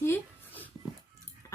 নিয়েছি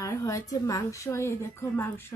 আর হয়েছে মাংস এই দেখো মাংস।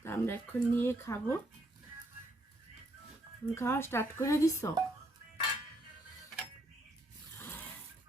তো আমরা এখন নিয়ে খাব। খাওয়া স্টার্ট করে দিছ?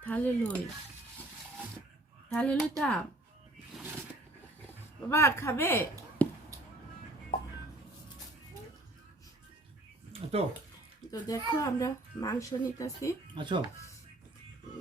তাহলে লই। তাহলে লইতাম। বাবা খাবে? তো দেখো আমরা মাংস নিতেছি। আছো?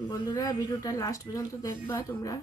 বন্ধুরা ভিডিওটা লাস্ট পর্যন্ত দেখবা তোমরা।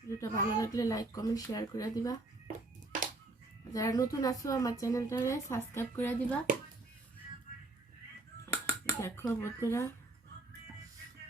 ভিডিওটা ভালো লাগলে লাইক কমেন্ট শেয়ার করে দিবা। যারা নতুন আছো আমার চ্যানেলটারে সাবস্ক্রাইব করে দিবা। দেখো বন্ধুরা।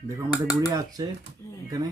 দেখো আমাদের গুড়ি আসছে এখানে।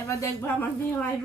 এবার দেখব আমার মেয়ে আইব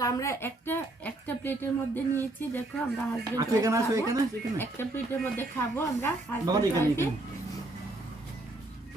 তো আমরা একটা একটা প্লেটের মধ্যে নিয়েছি দেখো আমরা হাজবেন্ড এখানে একটা প্লেটের মধ্যে খাব আমরা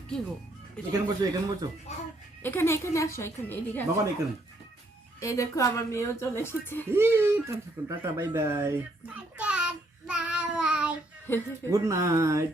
কি গো? এখানে বসো এখানে বসো। এখানে এখানে আসো এখানে এদিকে আসো। বাবা এখানে। এই দেখো আমার মেয়েও চলে এসেছে। Tata bye bye. Good night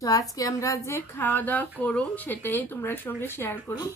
তো আজকে আমরা যে খাওয়া দাওয়া করুম সেটাই তোমরা সঙ্গে শেয়ার করুম।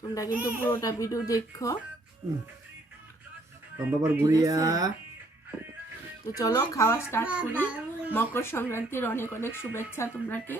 তোমরা কিন্তু পুরোটা ভিডিও দেখো। বাবার গুড়িয়া। তো চলো খাওয়া স্টার্ট করি। মকর সংক্রান্তির অনেক অনেক শুভেচ্ছা তোমরাকে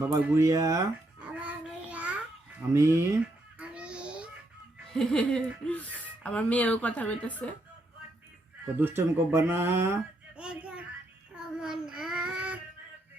বাবার গুড়িয়া। আমি আমার মেয়েও কথা কইতেছে। তো দুষ্টমি করবা না।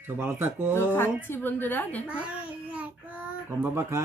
তো ভালো থাকো। খাচ্ছি বন্ধুরা দেখো। কম বাবা খা।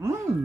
উম,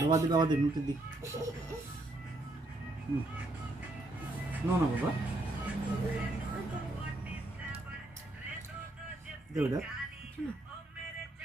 বাবা দি বাবা দি মুখে দি হুম। নাও না বাবা দে ওটা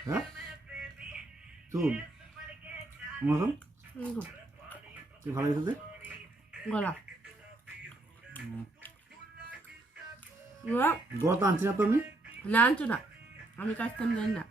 হ্যাঁ তুল মশন তুই ভালো গেছে গলা। ওরা তো আনছি না তো আমি? না আনছো না। আমি কাটতাম জানি না।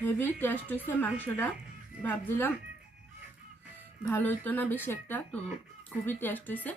হেভি টেস্ট হয়েছে মাংসটা। ভাবছিলাম ভালো হইতো না বেশি একটা তো খুবই টেস্ট হয়েছে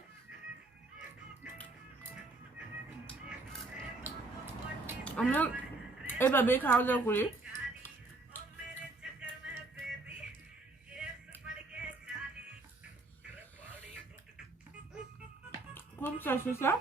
আমরা এভাবেই খাওয়া দাওয়া করি। খুব টেস্ট হয়েছে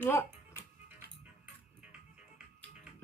No.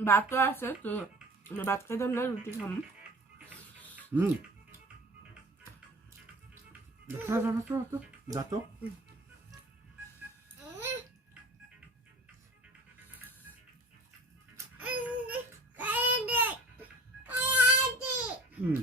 ভাত তো আছে তো আমি ভাত খেতাম না রুটি খাম হুম দেখো দেখো হুম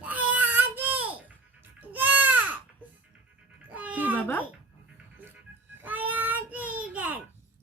কি বাবা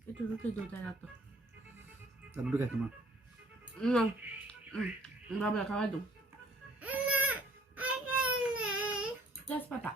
একটু রুটি দুধ রাখো তারপরে খাই তোমার না হুম, বাবা খাওয়াই দো তেজপাতা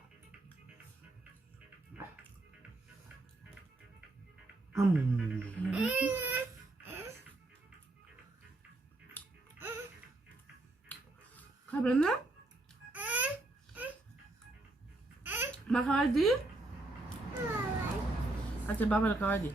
হুম খাবেন না? মা খাওয়াই দি? আচ্ছা বাবার খাওয়াই দি।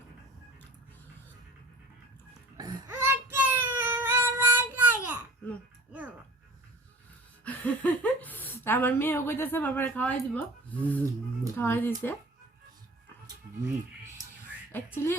আমার মেয়েও কইতেছে বাবার খাওয়াই দিব। খাওয়াই দিছে। অ্যাকচুয়ালি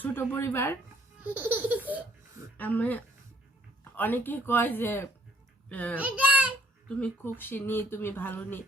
ছোট পরিবার, আমি অনেকেই কয় যে তুমি খুব সিনি তুমি ভালো নি।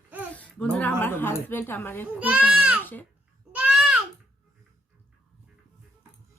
বন্ধুরা আমার হাজবেন্ড আমারে খুব ভালোবাসে।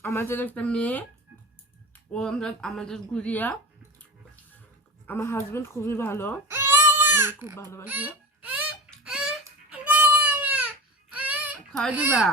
আমাদের একটা মেয়ে ও আমরা আমাদের গুড়িয়া। আমার হাজবেন্ড খুবই ভালো আমাকে খুব ভালোবাসে। খাওয়া দিবা।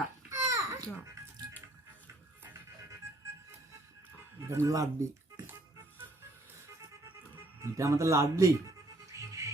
এটা আমার লাডলি।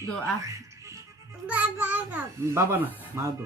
আমাদের লাডলি বাবা না মা তো।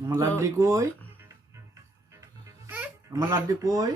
আমার লাড্ডি কই? আমার লাড্ডি কই?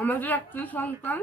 আমাদের একটি সন্তান।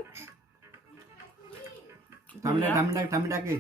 টামিটা টামিটাকে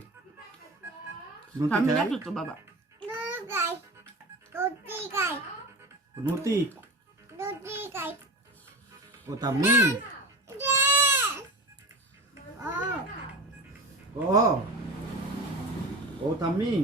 আমি রাখি তো বাবা। নতি। ও โอ้โอ้ทำมี่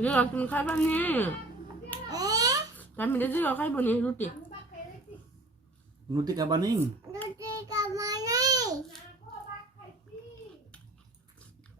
เดี๋ยวเรากินข้าวบนนี้ทำมีเดี๋ยวเราข้าวบ้านนี้รู้ติ Nuti ka ba ning? Nuti ka ba ning?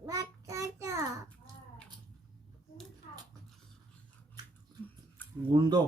Bakit Gundo.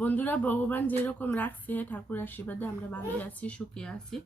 বন্ধুরা ভগবান যেরকম রাখছে ঠাকুর আশীর্বাদে আমরা ভালো আছি সুখে আছি।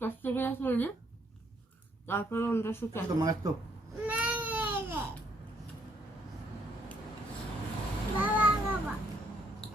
কষ্ট করে চলে তারপর আমরা সুখে আছি। তো মাছ তো।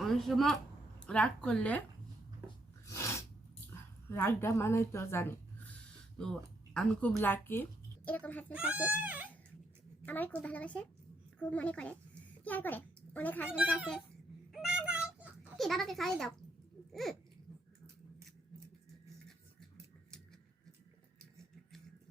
অনেক সময় রাগ করলে রাগটা মানাই তো জানি। তো আমি খুব লাকি এরকম আমার খুব ভালোবাসে খুব মনে করে। কেয়ার করে? অনেক হাজবেন্ড আছে। কি বাবাকে খাওয়াই দাও।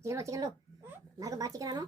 চিকেন লো চিকেন লো মাকে বা চিকেন আনো।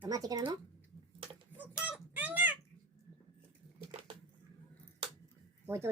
তোমার চিকেন আনো। ওই তো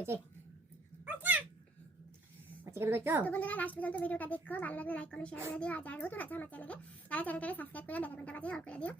চিকেন লইছো? তো বন্ধুরা লাস্ট পর্যন্ত ভিডিওটা দেখো। ভালো লাগলে লাইক কমেন্ট শেয়ার করে দিও। আর যারা নতুন আছে আমার চ্যানেলে তারা চ্যানেলটাকে সাবস্ক্রাইব করে বেল আইকনটা বাজিয়ে অল করে দিও।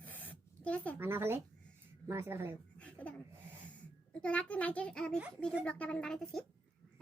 ঠিক আছে? আর না। তো রাত্রে নাইটের ভিডিও ব্লগটা আমি বানাইতেছি।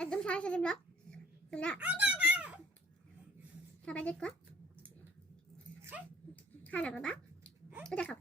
একদম সরাসরি ব্লগ তোমরা সবাই দেখো। হ্যাঁ না বাবা দেখো।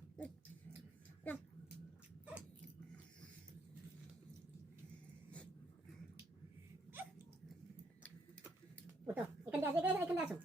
এখান থেকে আসো এখান থেকে আসো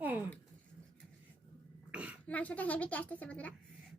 হ্যাঁ মাংসটা হেভি টেস্ট হচ্ছে বন্ধুরা।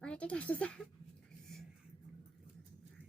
অনেক টেস্ট হচ্ছে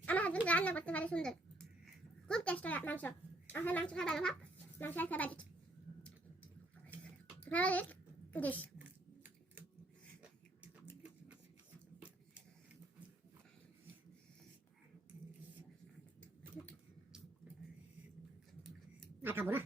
আমার হাজবেন্ড রান্না করতে পারে সুন্দর। খুব টেস্ট হয় মাংস। আমার মাংস খাই ভালো, ভাব। মাংস আর ফেভারিট ফেভারিট ডিশ আর খাব না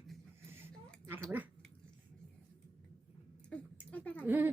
আর খাব না একবার খাও হুম,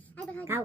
একবার খাও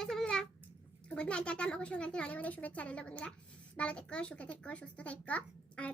আছে বন্ধুরা। গুড নাইট টাটা আমাকে সংক্রান্তির অনেক অনেক শুভেচ্ছা রইল বন্ধুরা। ভালো থেকো, সুখে থেকো, সুস্থ থেকো। আর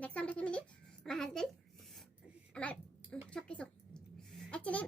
দেখছ আমরা ফ্যামিলি আমার হাজবেন্ড আমার সব কিছু অ্যাকচুয়ালি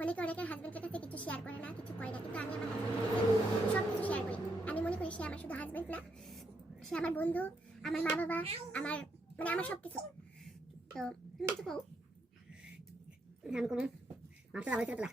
অনেকে অনেকের হাজবেন্ডের কাছে কিছু শেয়ার করে না কিছু করে না কিন্তু আমি আমার হাজবেন্ডের সব কিছু শেয়ার করি। আমি মনে করি সে আমার শুধু হাজবেন্ড না সে আমার বন্ধু আমার মা বাবা আমার মানে আমার সব কিছু তো তুমি কিছু কও? আমি কোনো মাংস ভালো ছিল তোলা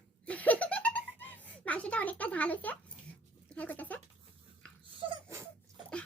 মাংসটা অনেকটা ঝাল হয়েছে। হ্যাঁ করতেছে।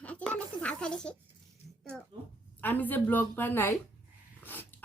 অ্যাকচুয়ালি আমরা একটু ঝাল খাই বেশি তো আমি যে ব্লগ বানাই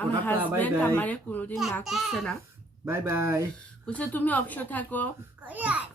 আমার হাজবেন্ড আমারে কোনোদিন না করছে না। বাই বাই বলছে তুমি অবসর থাকো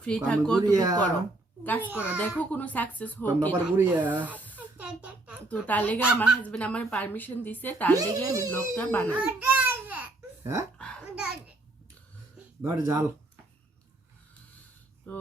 ফ্রি থাকো তুমি করো কাজ করো দেখো কোনো সাকসেস হোক তো তার লেগে আমার হাজবেন্ড আমার পারমিশন দিছে তার লেগে আমি ব্লগটা বানাই। হ্যাঁ? জাল। তো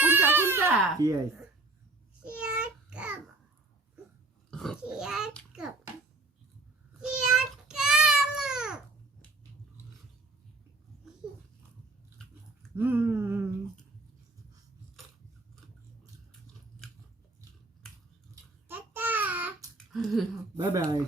কোনটা কোনটা? কি আই হুম বাই বাই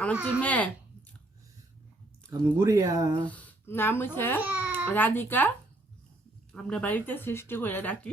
আমার যে মেয়ে কাম গুড়িয়া নাম হচ্ছে রাধিকা। আমরা বাড়িতে সৃষ্টি করে রাখি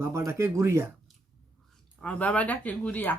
বাবাটাকে গুড়িয়া। আর বাবা ডাকে গুড়িয়া।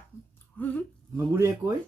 আমার গুড়িয়া কই?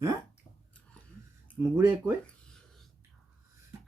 হ্যাঁ? গুড়িয়া কই?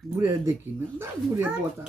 Guria daqui, não? Dá guria para botar.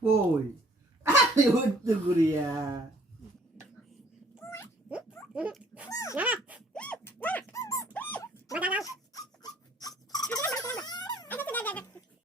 Foi. Ai, outro guria. Banana.